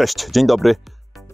Cześć, dzień dobry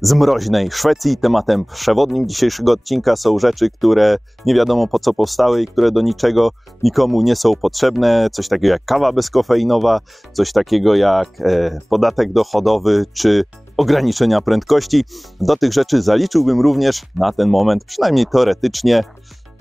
z mroźnej Szwecji. Tematem przewodnim dzisiejszego odcinka są rzeczy, które nie wiadomo po co powstały i które do niczego nikomu nie są potrzebne. Coś takiego jak kawa bezkofeinowa, coś takiego jak e, podatek dochodowy czy ograniczenia prędkości. Do tych rzeczy zaliczyłbym również na ten moment, przynajmniej teoretycznie,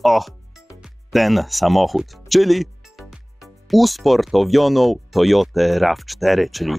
o ten samochód, czyli usportowioną Toyota RAV4, czyli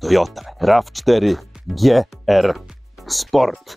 Toyota RAV4 GR Sport.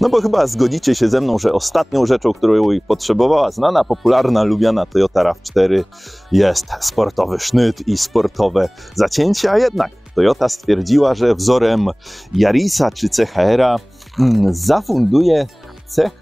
No bo chyba zgodzicie się ze mną, że ostatnią rzeczą, którą potrzebowała znana, popularna, lubiana Toyota RAV4 jest sportowy sznyt i sportowe zacięcie, a jednak Toyota stwierdziła, że wzorem Yarisa czy CHR-a mm, zafunduje, cech,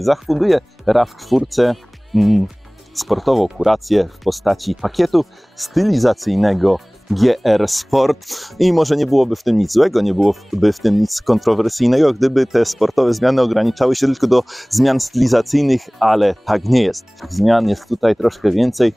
zafunduje RAV4 mm, sportową kurację w postaci pakietu stylizacyjnego GR Sport i może nie byłoby w tym nic złego, nie byłoby w tym nic kontrowersyjnego, gdyby te sportowe zmiany ograniczały się tylko do zmian stylizacyjnych, ale tak nie jest. Zmian jest tutaj troszkę więcej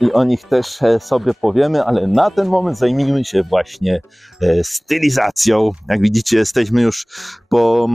i o nich też e, sobie powiemy, ale na ten moment zajmijmy się właśnie e, stylizacją. Jak widzicie, jesteśmy już po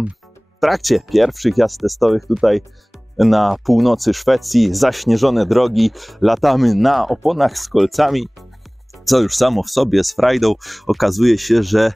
trakcie pierwszych jazd testowych tutaj na północy Szwecji, zaśnieżone drogi, latamy na oponach z kolcami, co już samo w sobie z frajdą. Okazuje się, że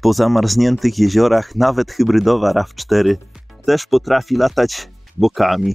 po zamarzniętych jeziorach nawet hybrydowa RAV4 też potrafi latać bokami.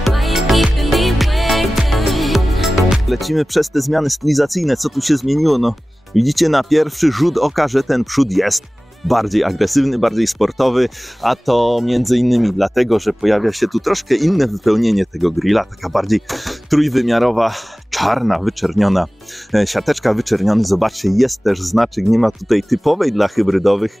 Przez te zmiany stylizacyjne, co tu się zmieniło. No, widzicie na pierwszy rzut oka, że ten przód jest bardziej agresywny, bardziej sportowy, a to między innymi dlatego, że pojawia się tu troszkę inne wypełnienie tego grilla, taka bardziej trójwymiarowa, czarna, wyczerniona e, siateczka, wyczerniony. Zobaczcie, jest też znaczek, nie ma tutaj typowej dla hybrydowych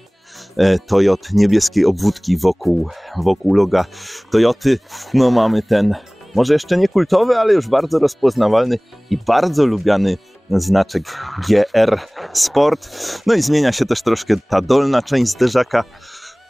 e, Toyot niebieskiej obwódki wokół, wokół loga Toyoty. No mamy ten może jeszcze nie kultowy, ale już bardzo rozpoznawalny i bardzo lubiany znaczek GR Sport. No i zmienia się też troszkę ta dolna część zderzaka,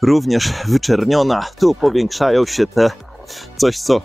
również wyczerniona. Tu powiększają się te coś, co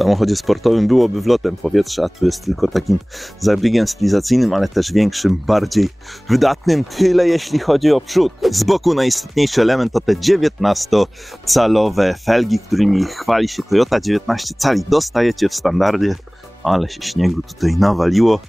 samochodzie sportowym byłoby wlotem powietrza, a tu jest tylko takim zabiegiem stylizacyjnym, ale też większym, bardziej wydatnym. Tyle jeśli chodzi o przód. Z boku najistotniejszy element to te 19-calowe felgi, którymi chwali się Toyota. 19 cali dostajecie w standardzie, ale się śniegu tutaj nawaliło.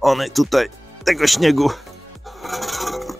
One tutaj tego śniegu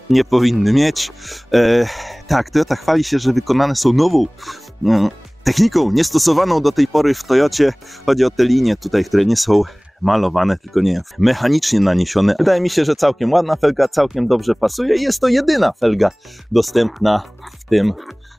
nie powinny mieć. E, tak, Toyota chwali się, że wykonane są nową mm, techniką niestosowaną do tej pory w Toyocie. Chodzi o te linie tutaj, które nie są malowane, tylko nie mechanicznie naniesione. Wydaje mi się, że całkiem ładna felga, całkiem dobrze pasuje i jest to jedyna felga dostępna w tym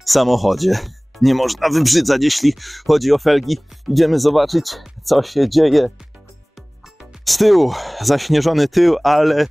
samochodzie. Nie można wybrzydzać, jeśli chodzi o felgi. Idziemy zobaczyć, co się dzieje z tyłu. Zaśnieżony tył, ale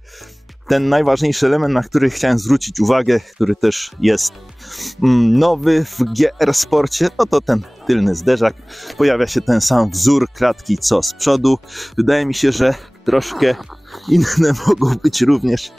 ten najważniejszy element, na który chciałem zwrócić uwagę, który też jest mm, nowy w GR Sporcie, no to ten tylny zderzak. Pojawia się ten sam wzór klatki co z przodu. Wydaje mi się, że troszkę inne mogą być również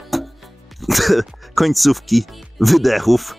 końcówki wydechów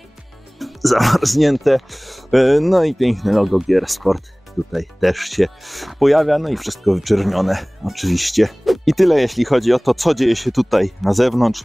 zamarznięte. E, no i piękne logo GR Sport tutaj też się pojawia, no i wszystko wyczernione oczywiście. I tyle jeśli chodzi o to, co dzieje się tutaj na zewnątrz.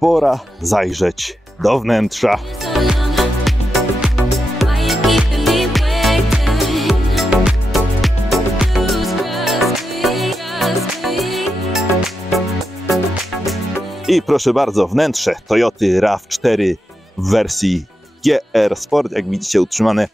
Pora zajrzeć do wnętrza. I proszę bardzo, wnętrze Toyoty RAV4 w wersji GR Sport, jak widzicie utrzymane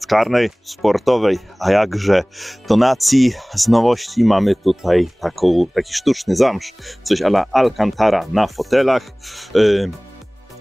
w czarnej, sportowej, a jakże tonacji. Z nowości mamy tutaj taką, taki sztuczny zamsz, coś ala Alcantara na fotelach. Yy,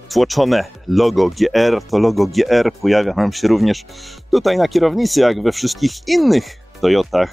tłoczone logo GR, to logo GR pojawia nam się również tutaj na kierownicy, jak we wszystkich innych Toyotach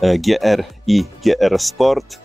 e, GR i GR Sport.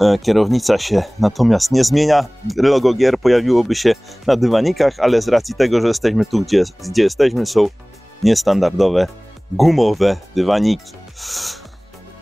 E, Kierownica się natomiast nie zmienia. Logo gier pojawiłoby się na dywanikach, ale z racji tego, że jesteśmy tu, gdzie, gdzie jesteśmy, są niestandardowe gumowe dywaniki.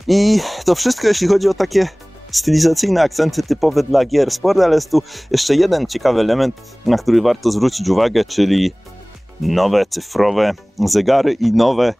I to wszystko, jeśli chodzi o takie stylizacyjne akcenty typowe dla gier sport, ale jest tu jeszcze jeden ciekawy element, na który warto zwrócić uwagę, czyli nowe cyfrowe zegary i nowe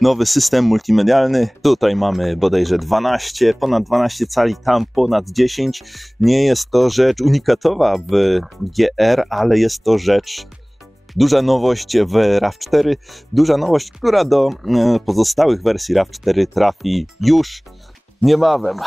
nowy system multimedialny. Tutaj mamy bodajże 12, ponad 12 cali, tam ponad 10. Nie jest to rzecz unikatowa w GR, ale jest to rzecz Duża nowość w RAV4, duża nowość, która do e, pozostałych wersji RAV4 trafi już niebawem.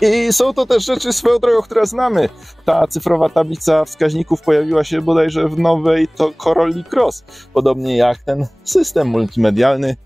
I są to też rzeczy swoją drogą, które znamy. Ta cyfrowa tablica wskaźników pojawiła się bodajże w nowej to Corolli Cross, podobnie jak ten system multimedialny.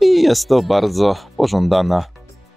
I jest to bardzo pożądana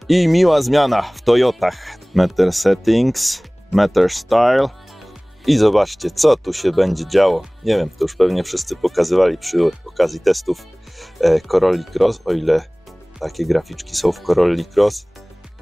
i miła zmiana w Toyotach. Meter Settings, Meter Style, i zobaczcie, co tu się będzie działo. Nie wiem, to już pewnie wszyscy pokazywali przy okazji testów e, Corolli Cross, o ile takie graficzki są w Corolli Cross,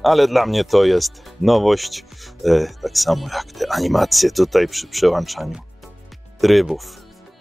ale dla mnie to jest nowość, e, tak samo jak te animacje tutaj przy przełączaniu trybów.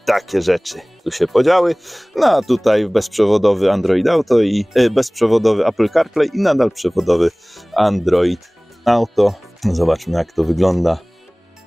Takie rzeczy tu się podziały. No a tutaj bezprzewodowy Android Auto i e, bezprzewodowy Apple CarPlay i nadal przewodowy Android Auto. Zobaczmy jak to wygląda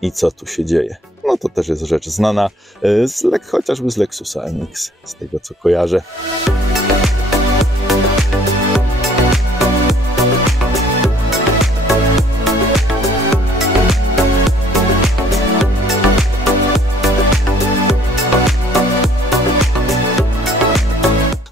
i co tu się dzieje. No to też jest rzecz znana, e, z, chociażby z Lexusa NX, z tego co kojarzę.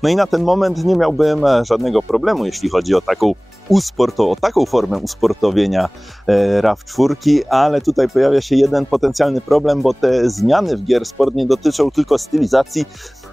No i na ten moment nie miałbym e, żadnego problemu, jeśli chodzi o taką usporto, o taką formę usportowienia e, RAV4, ale tutaj pojawia się jeden potencjalny problem, bo te zmiany w Gear Sport nie dotyczą tylko stylizacji,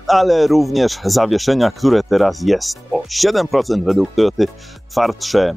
ale również zawieszenia, które teraz jest o 7% według Toyoty twardsze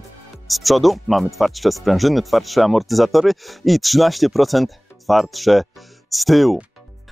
z przodu, mamy twardsze sprężyny, twardsze amortyzatory i 13% twardsze z tyłu.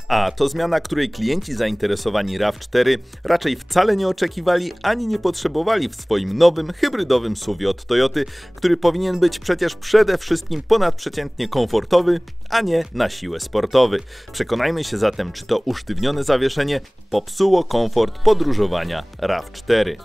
A to zmiana, której klienci zainteresowani RAV4 raczej wcale nie oczekiwali ani nie potrzebowali w swoim nowym, hybrydowym SUV od Toyoty, który powinien być przecież przede wszystkim ponadprzeciętnie komfortowy, a nie na siłę sportowy. Przekonajmy się zatem, czy to usztywnione zawieszenie popsuło komfort podróżowania RAV4.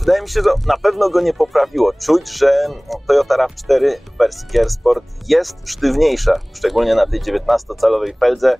Wydaje mi się, że na pewno go nie poprawiło. Czuć, że Toyota RAV4 w wersji Gear Sport jest sztywniejsza, szczególnie na tej 19-calowej peldze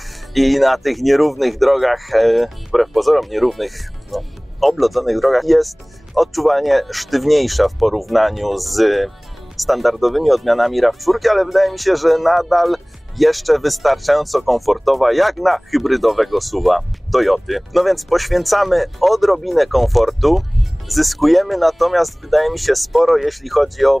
i na tych nierównych drogach, e, wbrew pozorom nierównych, no, oblodzonych drogach, jest odczuwalnie sztywniejsza w porównaniu z standardowymi odmianami RAV4, ale wydaje mi się, że nadal jeszcze wystarczająco komfortowa, jak na hybrydowego suwa Toyoty. No więc poświęcamy odrobinę komfortu, zyskujemy natomiast, wydaje mi się, sporo, jeśli chodzi o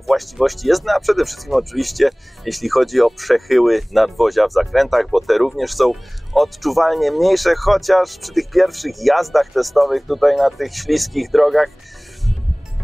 właściwości jezdne, a przede wszystkim oczywiście, jeśli chodzi o przechyły nadwozia w zakrętach, bo te również są odczuwalnie mniejsze, chociaż przy tych pierwszych jazdach testowych tutaj na tych śliskich drogach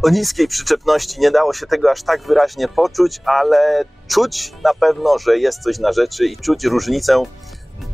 o niskiej przyczepności nie dało się tego aż tak wyraźnie poczuć, ale czuć na pewno, że jest coś na rzeczy i czuć różnicę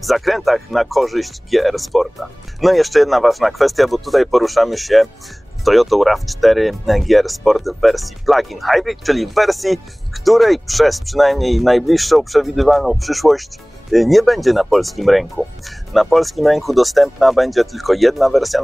w zakrętach na korzyść GR Sporta. No i jeszcze jedna ważna kwestia, bo tutaj poruszamy się Toyota RAV4 GR Sport w wersji plug-in hybrid, czyli w wersji, której przez przynajmniej najbliższą przewidywalną przyszłość y, nie będzie na polskim rynku. Na polskim rynku dostępna będzie tylko jedna wersja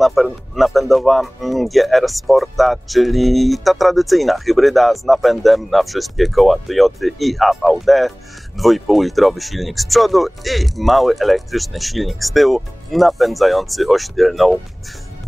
napędowa mm, GR Sporta, czyli ta tradycyjna hybryda z napędem na wszystkie koła Toyoty i AVD, 2,5 litrowy silnik z przodu i mały elektryczny silnik z tyłu napędzający oś tylną.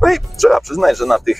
No i trzeba przyznać, że na tych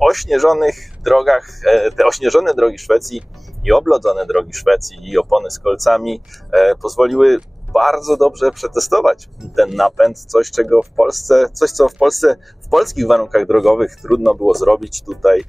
ośnieżonych drogach, e, te ośnieżone drogi Szwecji i oblodzone drogi Szwecji i opony z kolcami e, pozwoliły bardzo dobrze przetestować ten napęd, coś czego w Polsce, coś co w Polsce, w polskich warunkach drogowych trudno było zrobić tutaj,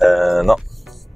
e, no,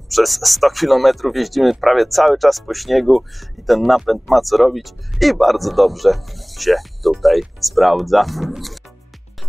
przez 100 km jeździmy prawie cały czas po śniegu i ten napęd ma co robić i bardzo dobrze się tutaj sprawdza.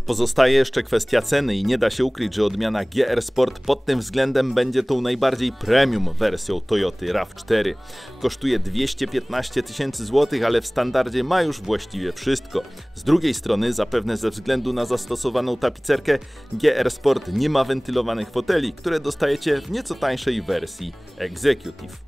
Pozostaje jeszcze kwestia ceny i nie da się ukryć, że odmiana GR Sport pod tym względem będzie tą najbardziej premium wersją Toyoty RAV4. Kosztuje 215 tysięcy złotych, ale w standardzie ma już właściwie wszystko. Z drugiej strony, zapewne ze względu na zastosowaną tapicerkę, GR Sport nie ma wentylowanych foteli, które dostajecie w nieco tańszej wersji Executive.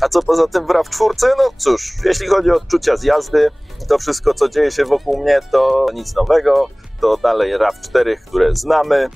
A co poza tym w RAV4? No cóż, jeśli chodzi o odczucia z jazdy, to wszystko co dzieje się wokół mnie to nic nowego, to dalej RAV4, które znamy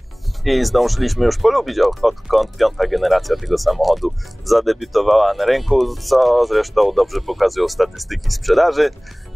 i zdążyliśmy już polubić, odkąd piąta generacja tego samochodu zadebiutowała na rynku, co zresztą dobrze pokazują statystyki sprzedaży,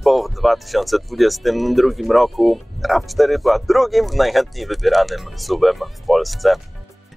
bo w 2022 roku RAV4 była drugim najchętniej wybieranym SUVem w Polsce.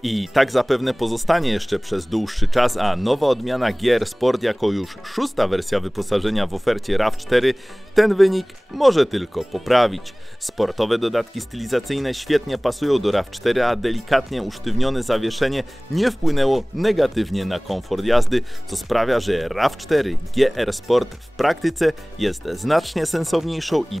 I tak zapewne pozostanie jeszcze przez dłuższy czas, a nowa odmiana GR Sport jako już szósta wersja wyposażenia w ofercie RAV4 ten wynik może tylko poprawić. Sportowe dodatki stylizacyjne świetnie pasują do RAV4, a delikatnie usztywnione zawieszenie nie wpłynęło negatywnie na komfort jazdy, co sprawia, że RAV4 GR Sport w praktyce jest znacznie sensowniejszą i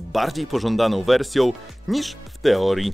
bardziej pożądaną wersją niż w teorii.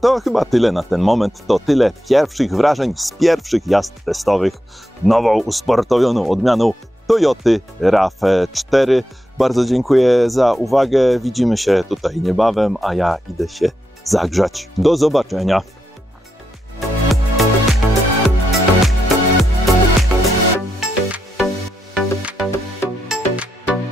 To chyba tyle na ten moment. To tyle pierwszych wrażeń z pierwszych jazd testowych nową usportowioną odmianą Toyoty RAV4. Bardzo dziękuję za uwagę. Widzimy się tutaj niebawem, a ja idę się zagrzać. Do zobaczenia.